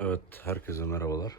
Evet, herkese merhabalar.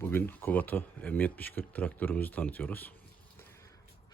Bugün Kuvato M7040 traktörümüzü tanıtıyoruz.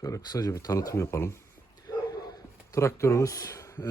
Şöyle kısaca bir tanıtım yapalım. Traktörümüz eee,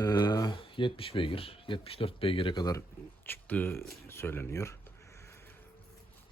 70 beygir, 74 beygire kadar çıktığı söyleniyor.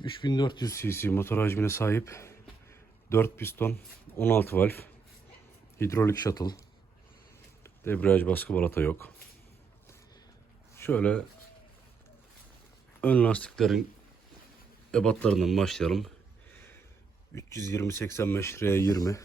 3400 cc motor hacmine sahip 4 piston, 16 valf, hidrolik shuttle, debriyaj baskı balata yok. Şöyle ön lastiklerin ebatlarından başlayalım. 320 85 R20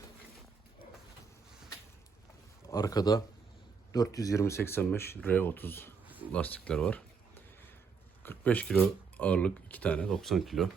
Arkada 420 85 R30 lastikler var. 45 kilo ağırlık iki tane 90 kilo.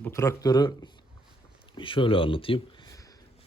Bu traktörü şöyle anlatayım.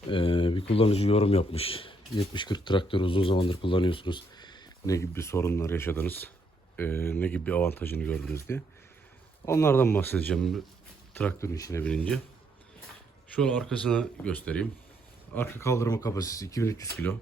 Ee, bir kullanıcı yorum yapmış. 70-40 traktörü uzun zamandır kullanıyorsunuz. Ne gibi bir sorunlar yaşadınız? Ee, ne gibi bir avantajını gördünüz diye. Onlardan bahsedeceğim traktörün içine binince. Şöyle arkasını göstereyim. Arka kaldırma kapasitesi 2300 kilo.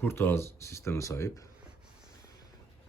Kurt ağız sisteme sahip.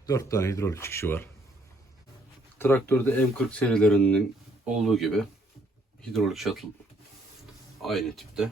4 tane hidrolik çıkışı var. Traktörde M40 serilerinin olduğu gibi hidrolik shuttle aynı tipte.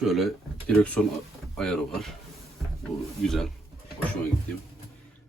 Şöyle direksiyon ayarı var. Bu güzel. Hoşuma gitti.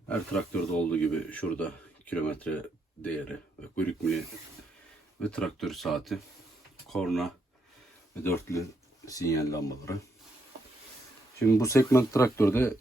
Her traktörde olduğu gibi şurada kilometre değeri ve kuyruk mili ve traktör saati, korna ve dörtlü sinyal lambaları. Şimdi bu segment traktörde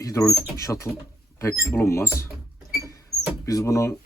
hidrolik shuttle pek bulunmaz. Biz bunu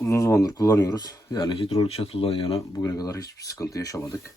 uzun zamandır kullanıyoruz. Yani hidrolik shuttle'dan yana bugüne kadar hiçbir sıkıntı yaşamadık.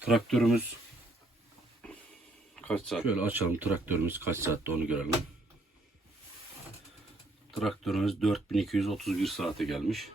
Traktörümüz kaç saat? Şöyle açalım traktörümüz kaç saatte onu görelim. Traktörümüz 4231 saate gelmiş.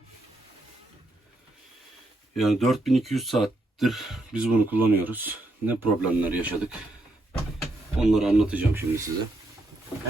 Yani 4200 saattir biz bunu kullanıyoruz. Ne problemler yaşadık? Onları anlatacağım şimdi size.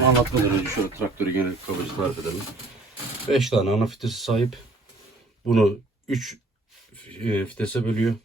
Anlatmadan önce şöyle traktörü gene kabaca tarif edelim. 5 tane ana fitesi sahip. Bunu 3 fitese bölüyor.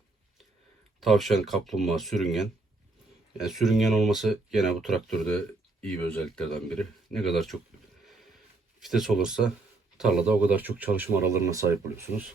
Tavşan, kaplumbağa, sürüngen. Yani sürüngen olması gene bu traktörde iyi bir özelliklerden biri. Ne kadar çok vites olursa tarlada o kadar çok çalışma aralarına sahip oluyorsunuz.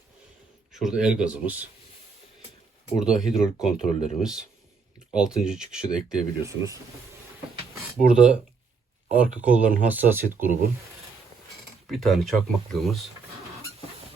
Şurada el gazımız. Burada hidrolik kontrollerimiz. 6. çıkışı da ekleyebiliyorsunuz. Burada arka kolların hassasiyet grubu. Bir tane çakmaklığımız.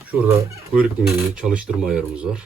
Şurada kuyruk milini çalıştırma ayarımız var.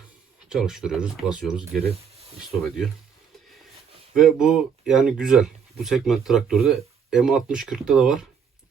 Çalıştırıyoruz, basıyoruz, geri stop ediyor. Ve bu yani güzel. Bu segment traktörde M60-40'da da var.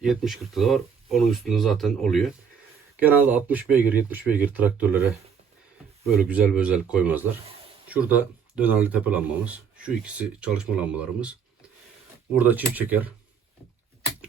70-40'da da var. Onun üstünde zaten oluyor. Genelde 60 beygir 70 beygir traktörlere böyle güzel bir özellik koymazlar. Şurada dönerli tepe lambamız. Şu ikisi çalışma lambalarımız. Burada çift çeker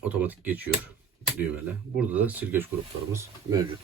otomatik geçiyor düğmeli. Burada da silgeç gruplarımız mevcut.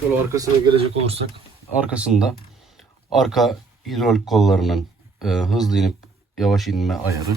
Şöyle arkasına gelecek olursak arkasında arka hidrolik kollarının e, hızlı inip yavaş inme ayarı.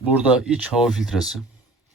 Burada iç hava filtresi.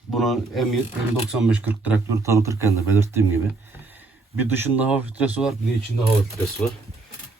Bunu M, M9540 traktörü tanıtırken de belirttiğim gibi bir dışında hava filtresi var, bir de içinde hava filtresi var.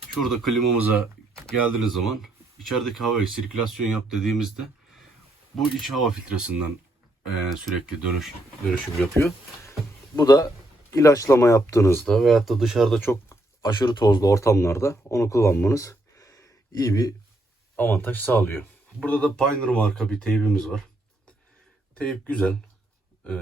Şurada klimamıza geldiğiniz zaman içerideki havayı sirkülasyon yap dediğimizde bu iç hava filtresinden e, sürekli dönüş dönüşüm yapıyor. Bu da ilaçlama yaptığınızda veyahut da dışarıda çok aşırı tozlu ortamlarda onu kullanmanız iyi bir avantaj sağlıyor. Burada da Pioneer marka bir teybimiz var. Teyip güzel. Ee,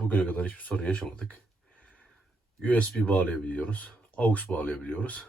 bugüne kadar hiçbir sorun yaşamadık. USB bağlayabiliyoruz. AUX bağlayabiliyoruz.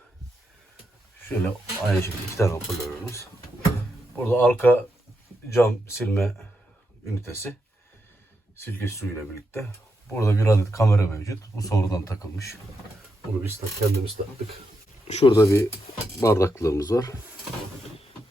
Şöyle aynı şekilde iki tane hoparlörümüz. Burada arka cam silme ünitesi. Silke suyuyla birlikte. Burada bir adet kamera mevcut. Bu sonradan takılmış. Bunu biz de kendimiz taktık. Şurada bir bardaklığımız var.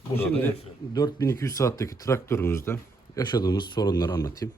Şimdi 4200 saatteki traktörümüzde yaşadığımız sorunları anlatayım.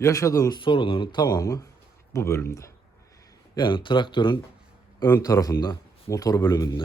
Yaşadığımız sorunların tamamı bu bölümde. Yani traktörün ön tarafında, motor bölümünde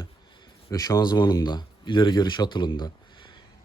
ve şanzımanında, ileri geri şatılında,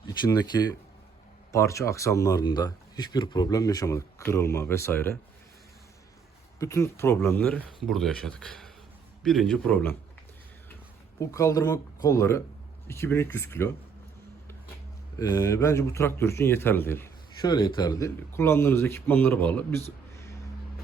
içindeki parça aksamlarında hiçbir problem yaşamadık. Kırılma vesaire. Bütün problemleri burada yaşadık. Birinci problem. Bu kaldırma kolları 2300 kilo. Ee, bence bu traktör için yeterli değil. şöyle yeterli değil. Kullandığınız ekipmanlara bağlı. Biz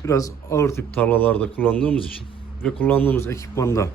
biraz ağır tip tarlalarda kullandığımız için ve kullandığımız ekipmanda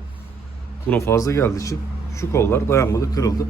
buna fazla geldiği için şu kollar dayanmadı, kırıldı.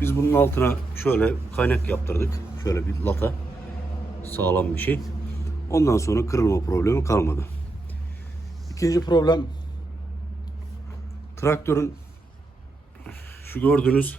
Biz bunun altına şöyle kaynak yaptırdık. Şöyle bir lata. Sağlam bir şey. Ondan sonra kırılma problemi kalmadı. İkinci problem traktörün şu gördüğünüz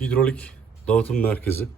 hidrolik dağıtım merkezi.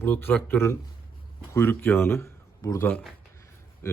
Burada traktörün kuyruk yağını burada eee,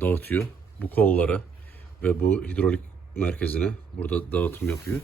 dağıtıyor. Bu kollara ve bu hidrolik merkezine burada dağıtım yapıyor.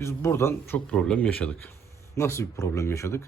Biz buradan çok problem yaşadık. Nasıl bir problem yaşadık?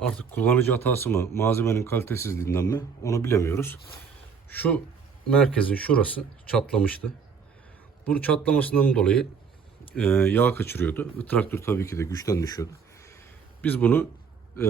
Artık kullanıcı hatası mı, malzemenin kalitesizliğinden mi onu bilemiyoruz. Şu merkezin şurası çatlamıştı. Bunun çatlamasından dolayı e, yağ kaçırıyordu. Traktör tabii ki de güçten düşüyordu. Biz bunu e,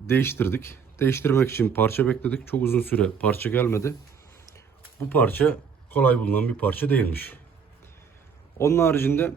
değiştirdik. Değiştirmek için parça bekledik. Çok uzun süre parça gelmedi. Bu parça kolay bulunan bir parça değilmiş. Onun haricinde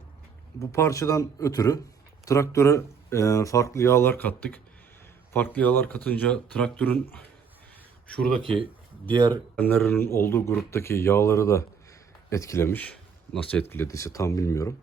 bu parçadan ötürü traktöre e, farklı yağlar kattık. Farklı yağlar katınca traktörün şuradaki diğer yanlarının olduğu gruptaki yağları da etkilemiş. Nasıl etkilediyse tam bilmiyorum.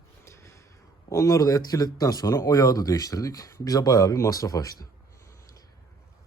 Onları da etkiledikten sonra o yağı da değiştirdik. Bize bayağı bir masraf açtı.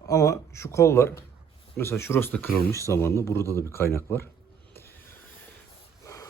Ama şu kollar mesela şurası da kırılmış zamanla. Burada da bir kaynak var.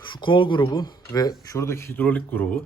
Şu kol grubu ve şuradaki hidrolik grubu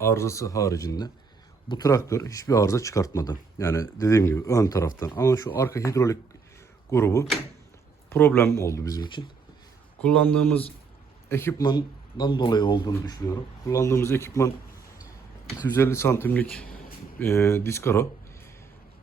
arızası haricinde bu traktör hiçbir arıza çıkartmadı. Yani dediğim gibi ön taraftan. Ama şu arka hidrolik grubu problem oldu bizim için. Kullandığımız ekipmandan dolayı olduğunu düşünüyorum. Kullandığımız ekipman 250 santimlik e, diskaro.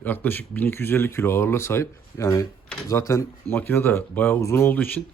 Yaklaşık 1250 kilo ağırlığa sahip. Yani zaten makine de bayağı uzun olduğu için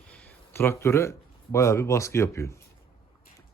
traktöre bayağı bir baskı yapıyor.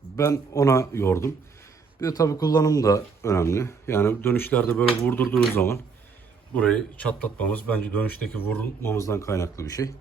Ben ona yordum. Bir de tabii kullanım da önemli. Yani dönüşlerde böyle vurdurduğunuz zaman burayı çatlatmamız bence dönüşteki vurulmamızdan kaynaklı bir şey.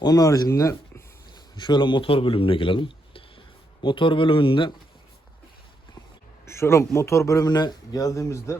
Onun haricinde şöyle motor bölümüne gelelim. Motor bölümünde şöyle motor bölümüne geldiğimizde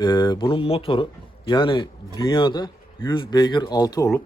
e, bunun motoru yani dünyada 100 beygir altı olup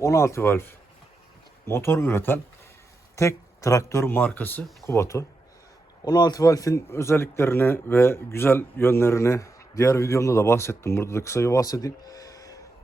16 valve motor üreten tek traktör markası Kubato. 16 valfin özelliklerini ve güzel yönlerini diğer videomda da bahsettim. Burada da kısaca bahsedeyim.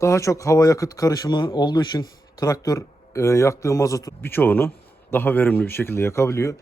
Daha çok hava yakıt karışımı olduğu için traktör e, yaktığı mazotu birçoğunu daha verimli bir şekilde yakabiliyor.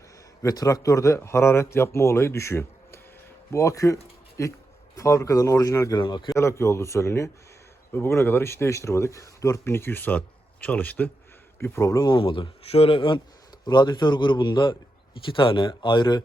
Ve traktörde hararet yapma olayı düşüyor. Bu akü ilk fabrikadan orijinal gelen akü. El akü olduğu söyleniyor. Ve bugüne kadar hiç değiştirmedik. 4200 saat çalıştı. Bir problem olmadı. Şöyle ön radyatör grubunda iki tane ayrı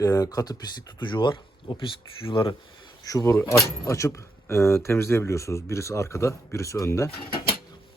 e, katı pislik tutucu var. O pislik tutucuları şu boru aç- açıp e, temizleyebiliyorsunuz. Birisi arkada, birisi önde.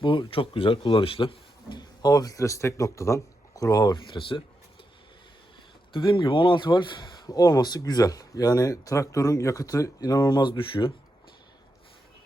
Bu çok güzel, kullanışlı. Hava filtresi tek noktadan. Kuru hava filtresi. Dediğim gibi 16 valve olması güzel. Yani traktörün yakıtı inanılmaz düşüyor.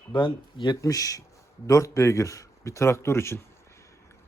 Ben 74 beygir bir traktör için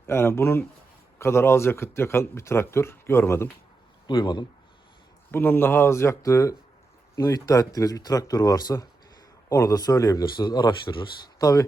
yani bunun kadar az yakıt yakan bir traktör görmedim. Duymadım. Bunun daha az yaktığını iddia ettiğiniz bir traktör varsa onu da söyleyebilirsiniz. Araştırırız. Tabi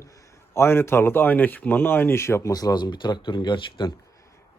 aynı tarlada aynı ekipmanla aynı işi yapması lazım bir traktörün gerçekten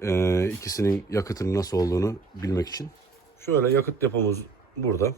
e, ikisinin yakıtının nasıl olduğunu bilmek için. Şöyle yakıt depomuz burada.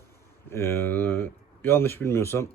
E, yanlış bilmiyorsam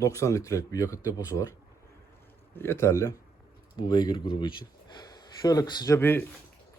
90 litrelik bir yakıt deposu var. Yeterli bu beygir grubu için. Şöyle kısaca bir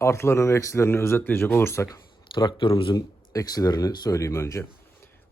artılarını ve eksilerini özetleyecek olursak traktörümüzün eksilerini söyleyeyim önce.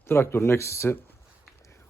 Traktörün eksisi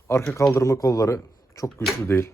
arka kaldırma kolları çok güçlü değil.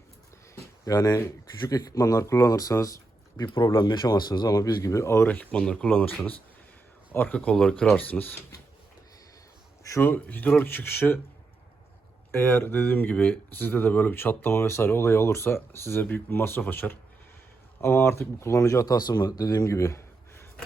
Yani küçük ekipmanlar kullanırsanız bir problem yaşamazsınız ama biz gibi ağır ekipmanlar kullanırsanız arka kolları kırarsınız. Şu hidrolik çıkışı eğer dediğim gibi sizde de böyle bir çatlama vesaire olayı olursa size büyük bir masraf açar. Ama artık bu kullanıcı hatası mı dediğim gibi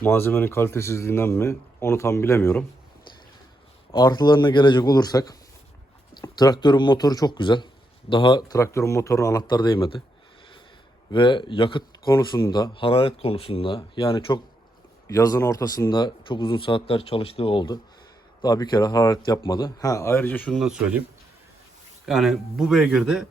malzemenin kalitesizliğinden mi onu tam bilemiyorum. Artılarına gelecek olursak traktörün motoru çok güzel. Daha traktörün motoruna anahtar değmedi. Ve yakıt konusunda, hararet konusunda yani çok yazın ortasında çok uzun saatler çalıştığı oldu. Daha bir kere hararet yapmadı. Ha ayrıca şunu da söyleyeyim. Yani bu beygirde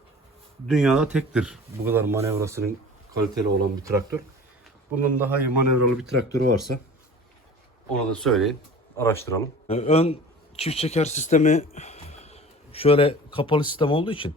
dünyada tektir bu kadar manevrasının kaliteli olan bir traktör. Bunun daha iyi manevralı bir traktörü varsa ona da söyleyin. Araştıralım. Ee, Ön çift çeker sistemi şöyle kapalı sistem olduğu için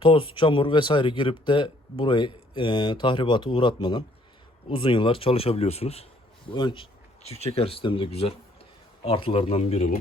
toz, çamur vesaire girip de burayı e, tahribata uğratmadan uzun yıllar çalışabiliyorsunuz. Bu ön çift çeker sistemi de güzel. Artılarından biri bu.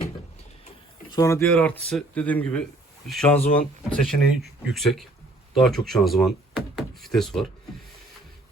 Sonra diğer artısı dediğim gibi şanzıman seçeneği yüksek. Daha çok şanzıman vites var.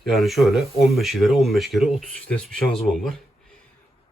Yani şöyle 15 ileri 15 geri 30 vites bir şanzıman var.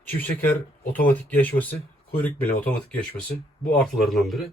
Çift çeker otomatik geçmesi, kuyruk bile otomatik geçmesi bu artılarından biri.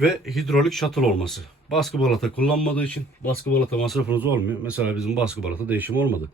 Ve hidrolik shuttle olması. Baskı balata kullanmadığı için baskı balata masrafınız olmuyor. Mesela bizim baskı balata değişim olmadı.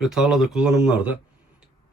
Ve tarlada kullanımlarda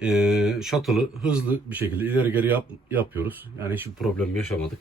eee shuttle'ı hızlı bir şekilde ileri geri yap, yapıyoruz. Yani hiçbir problem yaşamadık.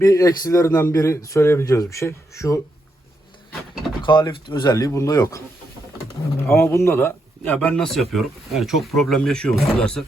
Bir eksilerinden biri söyleyebileceğimiz bir şey. Şu K-lift özelliği bunda yok. Ama bunda da ya ben nasıl yapıyorum? Yani çok problem yaşıyor musunuz dersen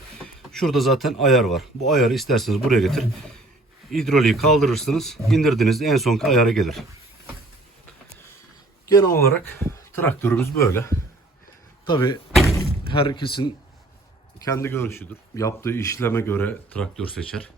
şurada zaten ayar var. Bu ayarı isterseniz buraya getir. Hidroliği kaldırırsınız. indirdiğinizde en sonki ayara gelir. Genel olarak traktörümüz böyle. Tabi herkesin kendi görüşüdür. Yaptığı işleme göre traktör seçer.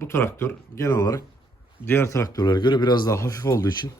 Bu traktör genel olarak diğer traktörlere göre biraz daha hafif olduğu için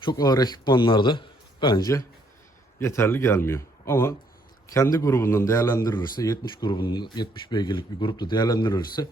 çok ağır ekipmanlarda bence yeterli gelmiyor. Ama kendi grubundan değerlendirilirse 70 grubunun 70 beygirlik bir grupta değerlendirilirse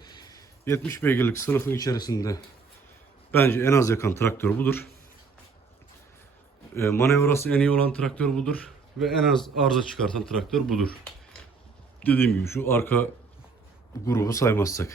70 beygirlik sınıfın içerisinde bence en az yakan traktör budur. E, manevrası en iyi olan traktör budur ve en az arıza çıkartan traktör budur. Dediğim gibi şu arka grubu saymazsak.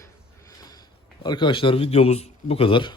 Arkadaşlar videomuz bu kadar.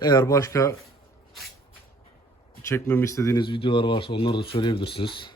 Eğer başka çekmemi istediğiniz videolar varsa onları da söyleyebilirsiniz.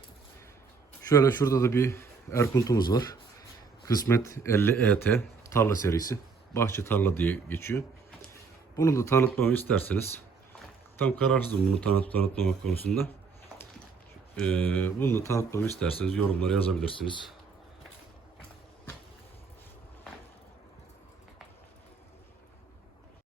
Şöyle şurada da bir Erkuntumuz var. Kısmet 50 ET tarla serisi. Bahçe tarla diye geçiyor. Bunu da tanıtmamı isterseniz tam kararsızım bunu tanıtıp tanıtmamak konusunda. Ee, bunu da tanıtmamı isterseniz yorumlara yazabilirsiniz.